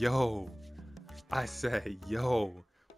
Yo. I say, yo.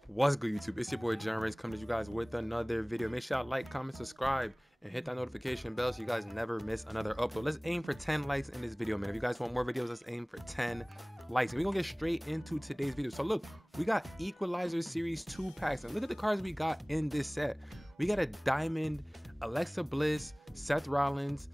What's good, YouTube? It's your boy John Reyes coming to you guys with another video. Make sure y'all like, comment, subscribe, and hit that notification bell so you guys never miss another upload. Let's aim for 10 likes in this video, man. If you guys want more videos, let's aim for 10 likes. And we're gonna get straight into today's video. So look, we got Equalizer Series 2 packs. And look at the cards we got in this set. We got a Diamond, Alexa Bliss, Seth Rollins,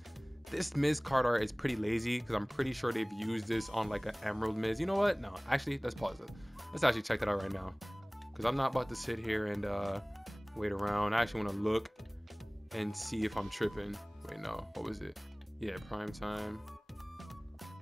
this Miz card art is pretty lazy because I'm pretty sure they've used this on like an Emerald Miz. You know what? No, actually, let's pause it. Let's actually check that out right now because I'm not about to sit here and uh, wait around. I actually want to look and see if I'm tripping. Wait, no. What was it? Yeah, prime time.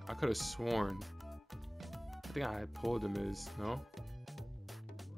I could have sworn. I think I pulled the Miz. No?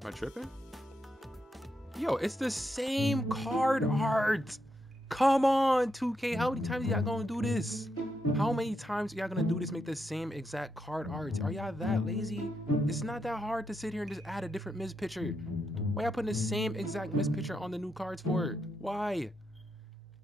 Am I tripping? Yo, it's the same card art. Come on, 2K. How many times y'all gonna do this? How many times y'all gonna do this? Make the same exact card art? Are y'all that lazy? It's not that hard to sit here and just add a different Miz picture. Why y'all putting the same exact Miz picture on the new cards for? Why?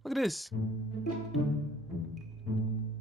Look at this.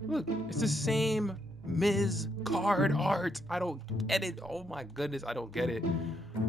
Look, it's the same Miz card art. I don't get it. Oh my goodness, I don't get it.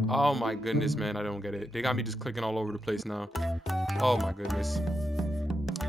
Oh my goodness, man, I don't get it. They got me just clicking all over the place now. Oh my goodness.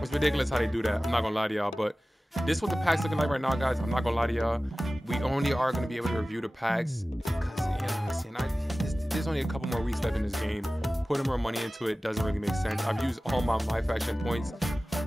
It's ridiculous how they do that. I'm not gonna lie to y'all, but this what the pack's looking like right now, guys. I'm not gonna lie to y'all. We only are gonna be able to review the packs because I, there's, there's only a couple more weeks left in this game. Putting more money into it doesn't really make sense. I've used all my my faction points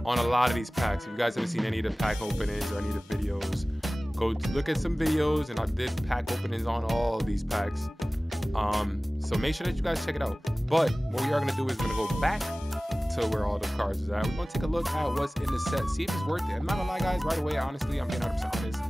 on a lot of these packs. If you guys haven't seen any of the pack openings or any of the videos, go look at some videos and I did pack openings on all of these packs. Um, so make sure that you guys check it out. But what we are gonna do is we're gonna go back to where all the cards is at. We're gonna take a look at what's in the set, see if it's worth it. I'm not gonna lie, guys, right away, honestly, I'm being 100% honest.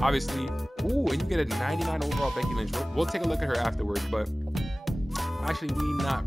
Obviously, ooh, and you get a 99 overall Becky Lynch. We'll, we'll take a look at her afterwards, but actually, we not,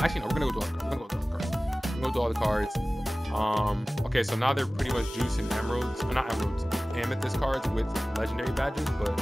actually, no, we're gonna go through all the cards. We're gonna go all the cards. We're gonna go through all the cards. Um, okay, so now they're pretty much juicing emeralds, well, not emeralds, amethyst cards with legendary badges, but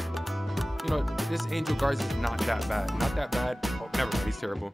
you know, this Angel Garza is not that bad. Not that bad. Oh, never mind, he's terrible.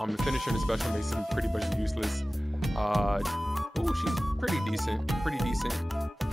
Um, the finisher the special makes him pretty much useless. Uh, oh, she's pretty decent. Pretty decent.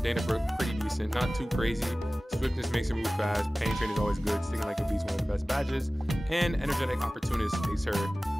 Dana Brooke, pretty decent. Not too crazy. Swiftness makes her move fast. Pain Train is always good. Stinging Like a Beast, one of the best badges. And Energetic Opportunist makes her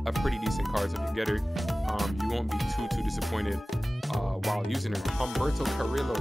a pretty decent card. So if you get her, um, you won't be too, too disappointed uh, while using her. Humberto Carrillo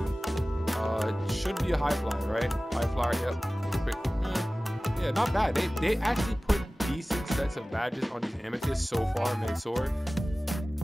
uh, should be a high flyer, right? High flyer, yep. Quick. Mm, yeah, not bad. They, they actually put decent sets of badges on these amethysts so far, Mansoor.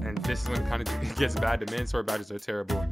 And this is when it kind of gets bad. The Mansoor badges are terrible.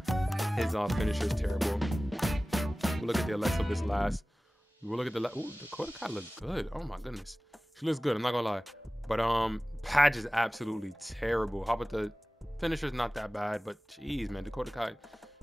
His uh, finisher is terrible. We'll look at the Alexa this last. We'll look at the. Ooh, Dakota Kai looks good. Oh my goodness. She looks good. I'm not gonna lie. But um, Patch is absolutely terrible. How about the finisher's not that bad, but jeez, man, Dakota Kai,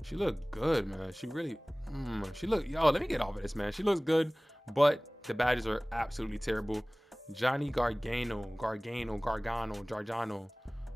she looked good, man. She really, mm, she looked. Yo, let me get off of this, man. She looks good, but the badges are absolutely terrible. Johnny Gargano, Gargano, Gargano, Gargano,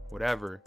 whatever.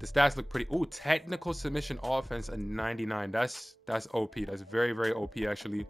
The stats look pretty. Ooh, technical submission offense a 99. That's that's OP. That's very very OP actually.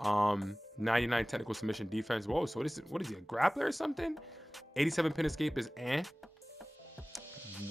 Um, 99 technical submission defense. Whoa, so what is it? What is he? A grappler or something? 87 pin escape is eh.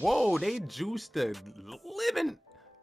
Whoa, they juiced the living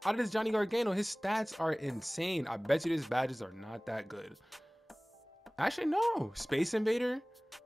out of this Johnny Gargano. His stats are insane. I bet you his badges are not that good. Actually, no. Space Invader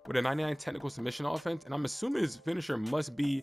with a 99 technical submission offense, and I'm assuming his finisher must be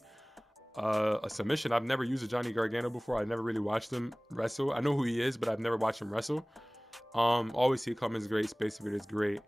uh, a submission. I've never used a Johnny Gargano before. I've never really watched him wrestle. I know who he is, but I've never watched him wrestle. Um, always see Cummins great. Space Invader is great.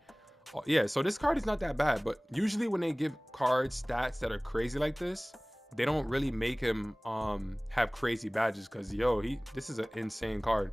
Uh, yeah, so this card is not that bad, but usually when they give cards stats that are crazy like this, they don't really make him um have crazy badges because yo, he this is an insane card.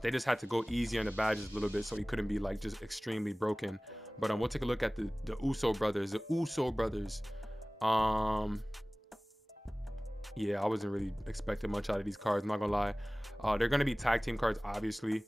They just had to go easy on the badges a little bit so he couldn't be like just extremely broken. But um, we'll take a look at the the Uso brothers. The Uso brothers. Um, yeah, I wasn't really expecting much out of these cards. I'm not gonna lie. Uh, they're gonna be tag team cards, obviously.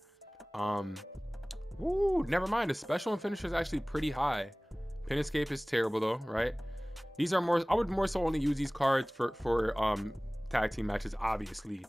Um, ooh, never mind. The special and finisher is actually pretty high. Pin escape is terrible though, right? These are more. I would more so only use these cards for for um tag team matches, obviously.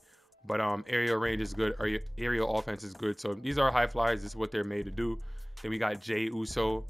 But um, aerial range is good. Aerial offense is good. So these are high flyers. This is what they're made to do. Then we got Jey Uso.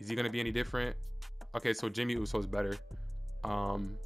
Is he gonna be any different? Okay, so Jimmy Uso is better. Um,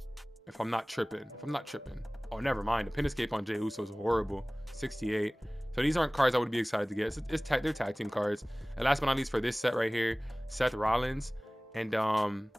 if I'm not tripping, if I'm not tripping. Oh, never mind. The pin escape on Jey Uso is horrible. 68. So these aren't cards I would be excited to get. It's, it's tag, they're tag team cards. And last but not least for this set right here, Seth Rollins. And um,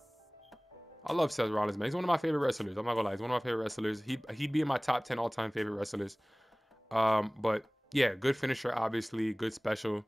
I love Seth Rollins, man. He's one of my favorite wrestlers. I'm not gonna lie, he's one of my favorite wrestlers. He he'd be in my top 10 all-time favorite wrestlers. Um, but yeah, good finisher, obviously, good special.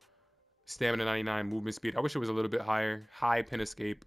Stamina 99, movement speed. I wish it was a little bit higher. High pin escape.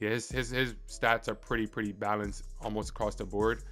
Yeah, his his his stats are pretty pretty balanced almost across the board.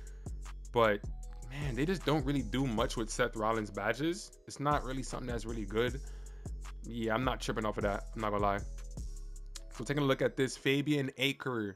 But man, they just don't really do much with Seth Rollins badges. It's not really something that's really good. Yeah, I'm not tripping off of that. I'm not gonna lie. So taking a look at this Fabian Aichner.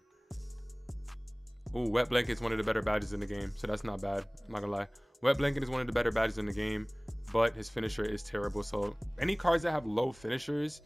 Ooh, Wet Blanket is one of the better badges in the game, so that's not bad. I'm not gonna lie. Wet Blanket is one of the better badges in the game, but his finisher is terrible. So any cards that have low finishers,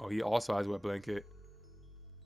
oh, he also has Wet Blanket.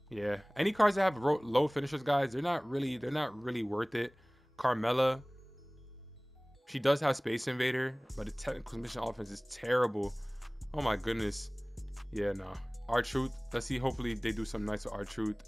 Yeah, any cards that have low finishers, guys, they're not really they're not really worth it. Carmella, she does have Space Invader, but the technical mission offense is terrible. Oh my goodness. Yeah, no. R-Truth. Let's see. Hopefully they do something nice with R-Truth.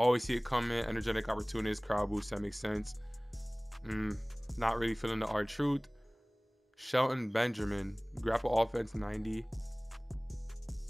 Always see it coming. Energetic opportunist, crowd boost. That makes sense. Mm, not really feeling the R-Truth. Shelton Benjamin. Grapple offense 90.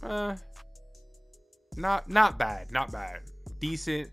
Uh, not not bad. Not bad. Decent.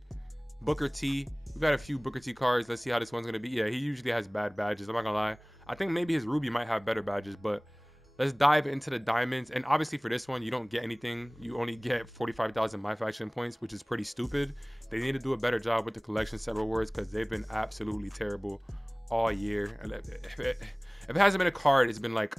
Booker T. We've got a few Booker T cards. Let's see how this one's gonna be. Yeah, he usually has bad badges. I'm not gonna lie. I think maybe his Ruby might have better badges, but let's dive into the diamonds. And obviously for this one, you don't get anything. You only get 45,000 My Faction points, which is pretty stupid. They need to do a better job with the collection set rewards because they've been absolutely terrible all year. If it, if it hasn't been a card, it's been like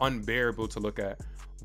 unbearable to look at.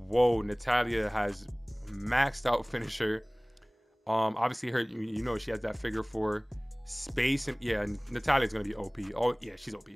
Whoa, Natalya has maxed out finisher. Um, obviously her, you know, she has that figure for space and yeah, Natalya's gonna be OP. Oh yeah, she's OP.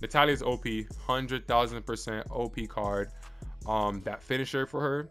Natalya's OP, hundred thousand percent OP card. Um, that finisher for her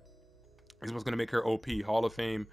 is what's gonna make her OP. Hall of Fame,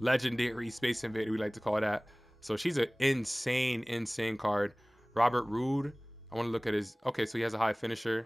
legendary Space Invader, we like to call that. So she's an insane, insane card. Robert Roode. I want to look at his. Okay, so he has a high finisher.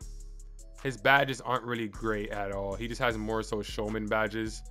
His badges aren't really great at all. He just has more so showman badges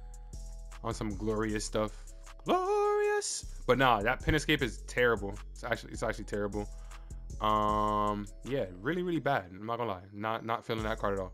on some glorious stuff. Glorious. But nah, that pin escape is terrible. It's actually it's actually terrible. Um, yeah, really, really bad. I'm not gonna lie. Not not feeling that card at all.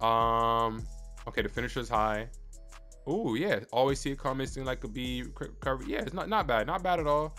Um, okay, the finisher's high. Oh yeah, always see it coming. Seem like a B be covered. Yeah, it's not not bad. Not bad at all.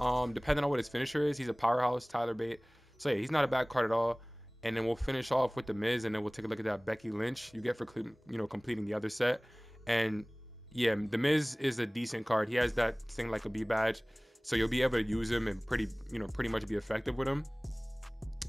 Um, depending on what his finisher is, he's a powerhouse. Tyler Bate. So yeah, he's not a bad card at all. And then we'll finish off with the Miz, and then we'll take a look at that Becky Lynch you get for you know completing the other set. And yeah, the Miz is a decent card. He has that thing like a B badge, so you'll be able to use him and pretty, you know, pretty much be effective with him.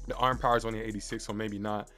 The arm power is only 86, so maybe not.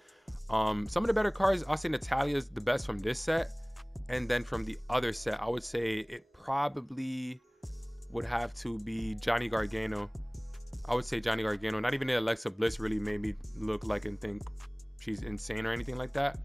Um, some of the better cards, I'll say Natalya is the best from this set, and then from the other set, I would say it probably would have to be Johnny Gargano. I would say Johnny Gargano. Not even the Alexa Bliss really made me look like and think she's insane or anything like that.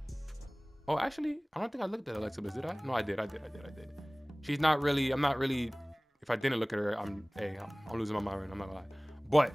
Oh, actually, I don't think I looked at Alexa Bliss, did I? No, I did. I did. I did. I did. She's not really. I'm not really. If I didn't look at her, I'm. Hey, I'm, I'm losing my mind. I'm not gonna lie. But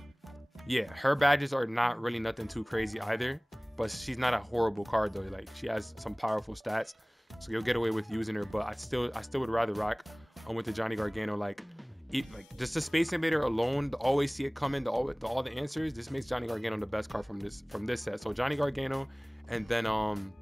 yeah, her badges are not really nothing too crazy either. But she's not a horrible card though. Like she has some powerful stats, so you'll get away with using her. But I still, I still would rather rock on with the Johnny Gargano. Like, eat, like just the Space Invader alone, to always see it coming, to all, all the answers. This makes Johnny Gargano the best card from this from this set. So Johnny Gargano, and then um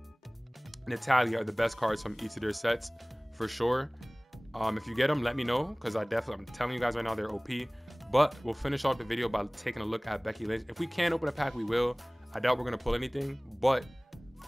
Natalya are the best cards from each of their sets for sure. Um, if you get them, let me know because I definitely, I'm telling you guys right now, they're OP. But we'll finish off the video by taking a look at Becky Lynch. If we can open a pack, we will. I doubt we're gonna pull anything, but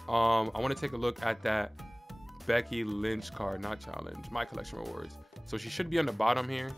um, I want to take a look at that Becky Lynch card, not challenge, my collection rewards. So she should be on the bottom here.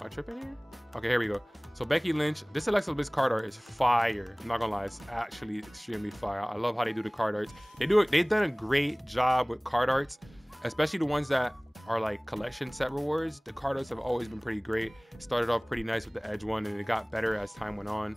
Am I tripping here? Okay, here we go. So Becky Lynch, this Alexa Bliss card art is fire. I'm not gonna lie, it's actually extremely fire. I love how they do the card arts. They do it. They've done a great job with card arts, especially the ones that are like collection set rewards. The card arts have always been pretty great. Started off pretty nice with the Edge one, and it got better as time went on.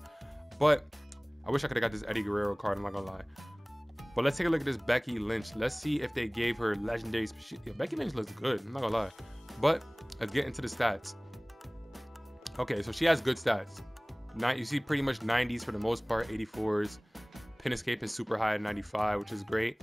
But I wish I could have got this Eddie Guerrero card. I'm not gonna lie. But let's take a look at this Becky Lynch. Let's see if they gave her legendary. Yeah, Becky Lynch looks good. I'm not gonna lie. But let's get into the stats. Okay, so she has good stats. Not, you see pretty much 90s for the most part, 84s. Pin escape is super high at 95, which is great.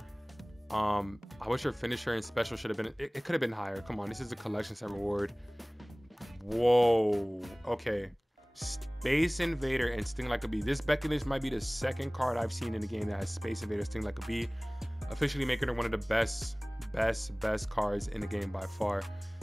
Um, I wish her finisher and special should have been. It, it could have been higher. Come on, this is a collection set reward. Whoa. Okay. Space Invader and Sting Like a Bee. This Becky Lynch might be the second card I've seen in the game that has Space Invader, Sting Like a Bee, officially making her one of the best, best, best cards in the game by far.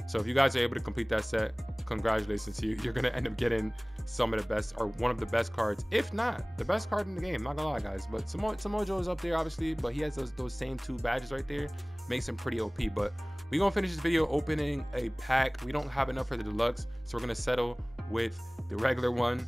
So if you guys are able to complete that set, congratulations to you. You're gonna end up getting some of the best or one of the best cards, if not the best card in the game. Not gonna lie, guys. But Samo- is up there, obviously, but he has those, those same two badges right there. Makes him pretty OP. But we're gonna finish this video opening a pack. We don't have enough for the deluxe, so we're gonna settle with the regular one.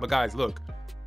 But guys, look,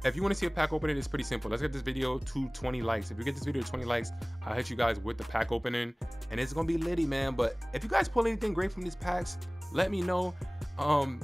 if you want to see a pack opening, it's pretty simple. Let's get this video to 20 likes. If you get this video to 20 likes, I'll hit you guys with the pack opening, and it's gonna be litty, man. But if you guys pull anything great from these packs, let me know. Um,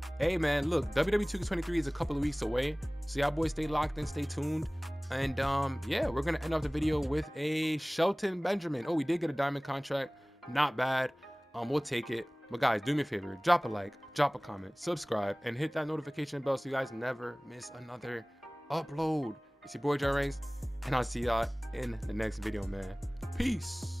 hey man, look, WWE 2K23 is a couple of weeks away, so y'all boys stay locked in, stay tuned. And um, yeah, we're gonna end off the video with a Shelton Benjamin. Oh, we did get a diamond contract, not bad. Um, we'll take it. But guys, do me a favor, drop a like, drop a comment, subscribe, and hit that notification bell so you guys never miss another upload. It's your boy JrRanks, and I'll see y'all in the next video, man. Peace.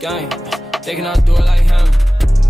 Gang, they cannot do it like him.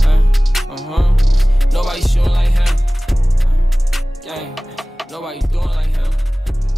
Uh, uh-huh. Nobody shooting like him. Gang, nobody doing like him.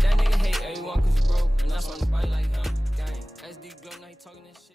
That nigga hate everyone cause he broke, and that's why nobody like him. Gang, SD Gun, now he talking this shit.